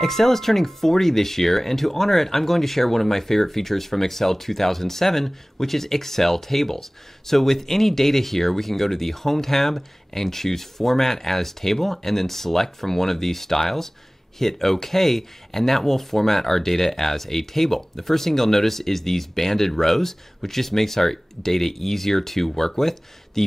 Excel is turning 40 this year, and to honor it, I'm going to share one of my favorite features from Excel 2007, which is Excel tables. So with any data here, we can go to the Home tab and choose Format as Table, and then select from one of these styles hit OK, and that will format our data as a table. The first thing you'll notice is these banded rows, which just makes our data easier to work with. The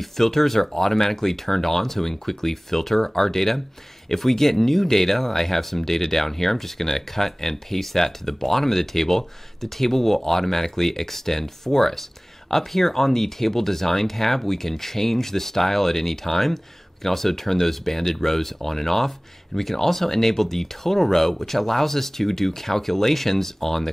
filters are automatically turned on so we can quickly filter our data. If we get new data, I have some data down here, I'm just gonna cut and paste that to the bottom of the table. The table will automatically extend for us. Up here on the table design tab, we can change the style at any time. We can also turn those banded rows on and off. And we can also enable the total row, which allows us to do calculations on the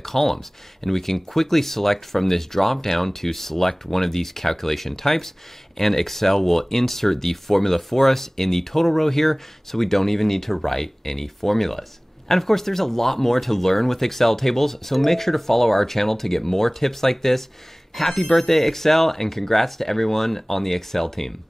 columns. And we can quickly select from this drop down to select one of these calculation types. And Excel will insert the formula for us in the total row here, so we don't even need to write any formulas. And of course, there's a lot more to learn with Excel tables, so make sure to follow our channel to get more tips like this. Happy birthday, Excel, and congrats to everyone on the Excel team.